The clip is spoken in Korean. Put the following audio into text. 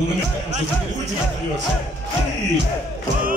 Let's go.